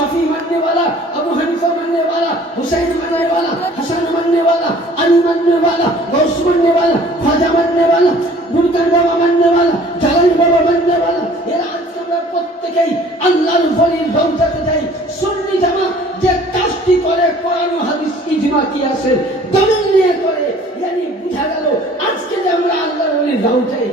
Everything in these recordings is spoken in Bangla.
शाफी मानने वाला अबू हनीफा मानने वाला हुसैन मानने वाला हसन मानने वाला अली मानने वाला गौस मानने वाला ख्वाजा मानने वाला মুরকান বাবা মাননে वाला জালালি বাবা মাননে वाला এরা আজকে আমরা প্রত্যেকেই আল্লাহর ওলির রওজাতে যাই সুন্নি জামাত যে কাজটি করে কোরআন ও হাদিস ইজমা কি আছে দলিল নিয়ে করে yani বুঝা গেল আজকে যে আমরা আল্লাহর ওলির রওজায়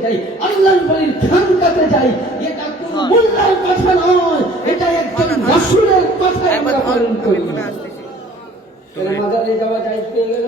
যাই আল্লাহর ওলির খানকাতে যাই এটা কোনো মোল্লার কথা নয় এটা একজন রাসূলের পালন করি। এরা মাজারে যাওয়া দায়িত্ব পেয়ে গেল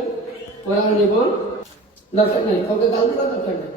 দরকার নেই কাউকে গাল দেওয়া দরকার নেই।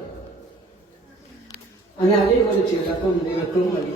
আমি আগেই বলেছি এরকম এরকম বলি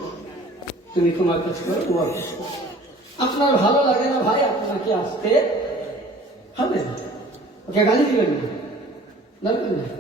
তুমি তোমার কাজ করো তোমার কাজ করো। আপনার ভালো লাগে না ভাই আপনাকে আসতে হবে ওকে গালি দিবেন না। দরকার নেই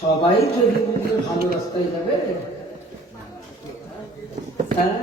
সবাই যদি ভালো রাস্তায় যাবে হ্যাঁ?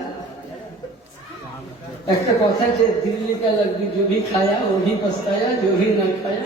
একটা কথা যে দিল্লি का लड्डू जो भी खाया वो भी पछताया जो भी ना खाया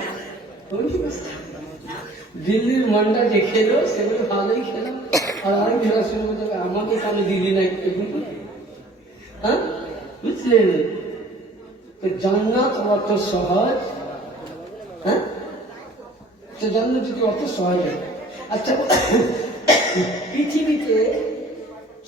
वो भी पछताया দিল্লির মন্ডা যে খেলো সেগুলো ভালোই খেলাম আর আমি খেলা শুরু করতে হবে, আমাকে কেন দিল্লি না এগুলো হ্যাঁ বুঝলেন তো জান্নাত অত সহজ হ্যাঁ তো জান্নাত যদি অত সহজ হয়। আচ্ছা পৃথিবীতে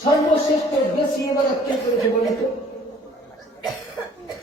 সর্বশ্রেষ্ঠ বেশি এবার কে করেছে বলে তো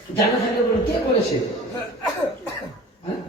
জানা থাকলে বলে কে করেছে হ্যাঁ?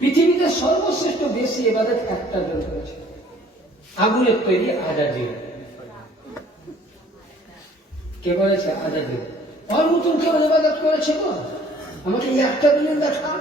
পৃথিবীতে সর্বশ্রেষ্ঠ দেশি এবাদত একটা জন করেছে। আগুনে তৈরি আজাদি। কে করেছে আজাদি। আর নতুন কেউ এবাদত করেছে তো আমাকে একটা দিন দেখা।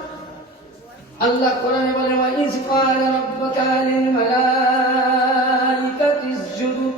আল্লাহ কোরআনে বলে ওয়াইজ ক্বাল রাব্বুকা লিল মালাইকাতি ইসজুদু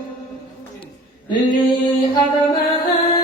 লি আদমা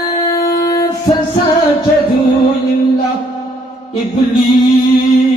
فسجدوا إلا إبليس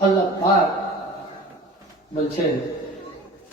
আল্লাহ পাক বলছেন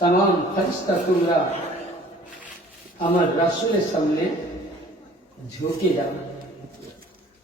তাম ফরিস্তা তোমরা আমার রাসুলের সামনে ঝুঁকে যাও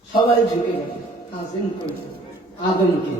সবাই ঝুঁকে যাবে আজিম করবে আদমকে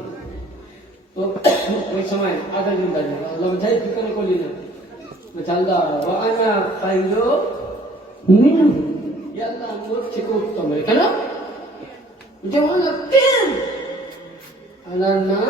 তো ওই সময় আধা দিন দাঁড়িয়ে আল্লাহ বোঝাই ঠিকানা করলি না বলছে আল্লাহ আনা পাইলো মিনু আল্লাহ আমার থেকে উত্তম কেন যেমন তিন আল্লাহ না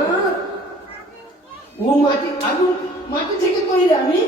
ও মাটি আগুন মাটি থেকে কইলে আমি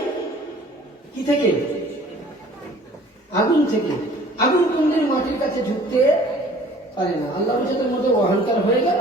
কি থেকে আগুন থেকে আগুন কোনদিন মাটির কাছে ঝুঁকতে পারে না আল্লাহ বলছে মধ্যে অহংকার হয়ে গেল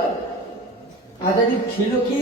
আজাদির ছিল কি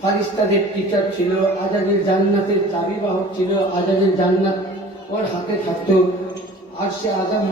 ফারিস্তাদের টিচার ছিল আজাদের জান্নাতের চাবি বাহক ছিল আজাদের জান্নাত ওর হাতে থাকতো আর সে আদম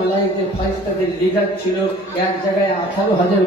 ফারিস্তাদের লিডার ছিল এক জায়গায় আঠারো হাজার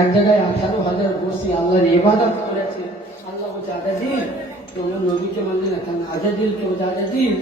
এক জায়গায় আঠারো হাজার বসে আল্লাহর ইবাদত করেছে। আল্লাহ বলছে তোমার নবীকে মানলি না কেন আজাদিলকে বলছে আজাদিল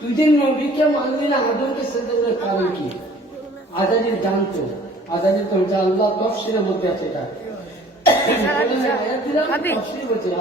তুই যে নবীকে মানলি না আদমকে কারণ কি? আজাদিল জানতো। আজাদিল তো আল্লাহ তফসিলের মধ্যে আছে এটা।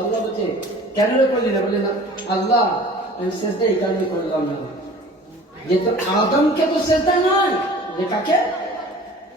আল্লাহ বলছে কেন করলি না? বলে না আল্লাহ আমি সেজদা এই কারণে করলাম না। যে তো আদমকে তো সেজদা নয়, যে কাকে?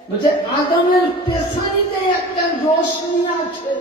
বলছে, আদমের পেছানিতে একটা রশ্মি আছে।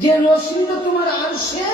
যে রশ্মিটা তোমার আসে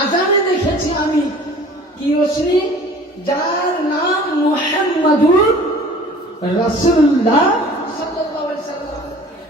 আজানে দেখেছি আমি। কি রশ্মি? যার নাম মোহাম্মদুর সাল্লাম।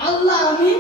আল্লাহ আমি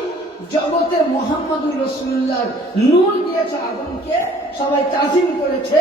জগতে মোহাম্মদুর রসুল্লাহর নূর দিয়েছে আদমকে। সবাই তাজিম করেছে।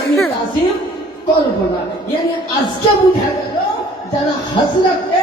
আমি তাজিম করব না। yani আজকে বুঝা গেল যারা হাজরাতে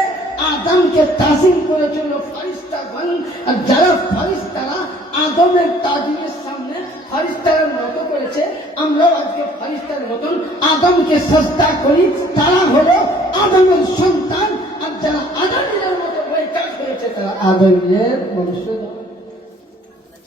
আদমকে তাজিম করেছিল ফারিস্তাগণ আর যারা ফারিস্তারা আদমের তাজিমের সামনে ফারিস্তারের মতো করেছে, আমরাও আজকে ফারিস্তার মতন আদমকে সস্তা করি। তারা হলো আদমের সন্তান, আর যারা আদমের মতো কাজ করেছে, তারা আদমের বংশ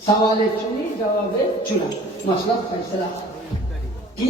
সওয়ালে চুনি জবাবে চুনা মশলা ফয়সলা কি?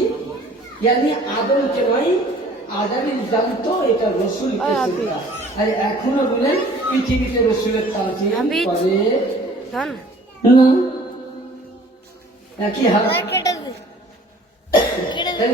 ইয়ানি আদমকে নয় জানতো এটা রসুলকে আর এখনও বলেন পৃথিবীতে রসুলের তাজিম করে হাল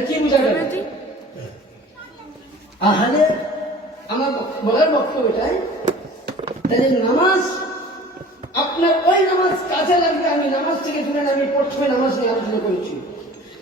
কি বোঝা গেল তুই আমার বলার বক্তব্য এটাই তাহলে নামাজ আপনার ওই নামাজ কাজে লাগবে আমি নামাজ থেকে দূরে আমি প্রথমে নামাজ নিয়ে আলোচনা করেছি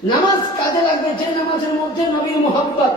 নামাজ কাজে লাগবে যে নামাজের মধ্যে নবীর মোহাম্মত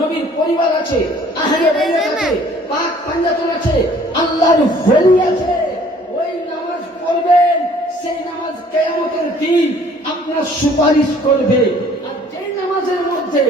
নবীর পরিবার আছে আহলে আছে পাক পাঞ্জাতন আছে আল্লাহর ওলি আছে ওই নামাজ পড়বেন সেই নামাজ কেয়ামতের দিন আপনার সুপারিশ করবে। আর যে নামাজের মধ্যে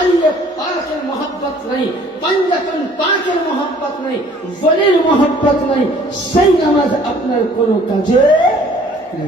আল্লাহ পাকের মোহাব্বত নাই পাঞ্জাতন পাকের মোহাব্বত নাই ওলির মোহাব্বত নাই সেই নামাজ আপনার কোনো কাজে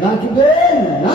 লাগবে না।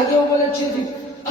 আগেও বলেছি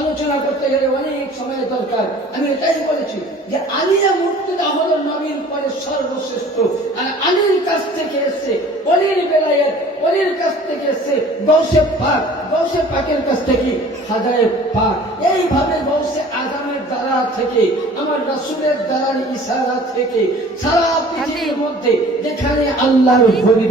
আলোচনা করতে গেলে অনেক সময়ের দরকার। আমি এটাই বলেছি যে আলিয়া মূর্তিটা হলো নবীন পরে সর্বশ্রেষ্ঠ। আর আলীর কাছ থেকে এসছে অলির বেলায়ের অলির কাছ থেকে এসছে গৌসে পাক গৌসে পাকের কাছ থেকে হাজারে পাক। এইভাবে গৌসে আগামের দ্বারা থেকে আমার রাসুলের দ্বারার ইশারা থেকে সারা পৃথিবীর মধ্যে যেখানে আল্লাহর ভরি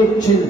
দেখছেন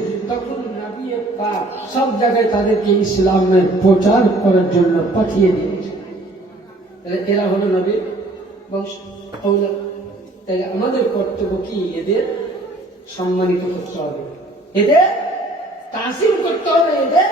সব জায়গায় তাদেরকে ইসলামের প্রচার করার জন্য পাঠিয়ে দিয়েছে। তাহলে এরা হলো নবীর বংশ। তাহলে আমাদের কর্তব্য কি? এদের সম্মানিত করতে হবে। এদের তাসিম করতে হবে এদের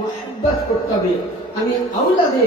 মোহাব্বত করতে হবে। আমি আউলাদে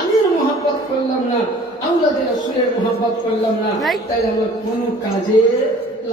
আলীর মোহাব্বত করলাম না আউলাদের রসুলের মোহাব্বত করলাম না। তাই আমার কোনো কাজে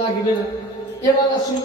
লাগবে না। এবার আসুন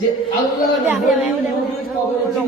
যে আল্লাহ নবীর কবরে জীবিত আছে কিনা?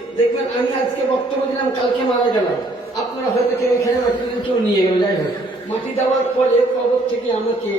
দেখবেন, আমি আজকে বক্তব্য দিলাম, কালকে মারা গেলাম। আপনারা হয়তো কেউ এখানে মাটি দিলেন কেউ নিয়ে গেল যাই হোক। মাটি দেওয়ার পরে কবর থেকে আমাকে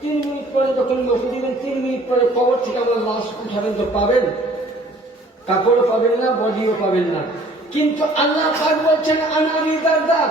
তিন মিনিট পরে যখন মাটি দিবেন, তিন মিনিট পরে কবর থেকে আমার লাশ উঠাবেন তো পাবেন? কাপড়ও পাবেন না, বডিও পাবেন না। কিন্তু আল্লাহ পাক বলছেন আনাবি দাদা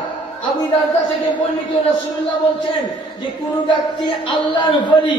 আবি দাদা থেকে বর্ণিত রাসূলুল্লাহ বলছেন যে, কোন ব্যক্তি আল্লাহর বলি,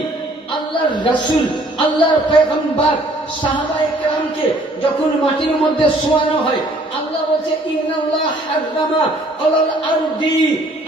আল্লাহর রাসূল আল্লাহর পয়গম্বর সাহাবায়ে কেরামকে যখন মাটির মধ্যে শোয়ানো হয়, আল্লাহ বলছে, ইন্নাল্লাহ হারামা আলাল আরদি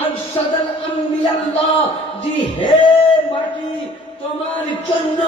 আরসাদাল আম্বিয়াল্লাহ। জি, হে মাটি, তোমার জন্য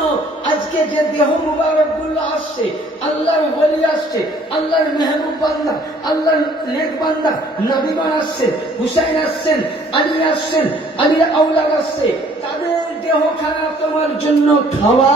আজকে যে দেহ মুবারকগুলো আসছে, আল্লাহর বলি আসছে, আল্লাহর মেহবুব বান্দা, আল্লাহর নেক বান্দা নবীবান আসছেন, হুসাইন আসছেন, আলী আসছেন, আলীর আউলাদ আসছে, তাদের দেহ খানা তোমার জন্য খাওয়া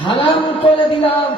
হারাম করে দিলাম।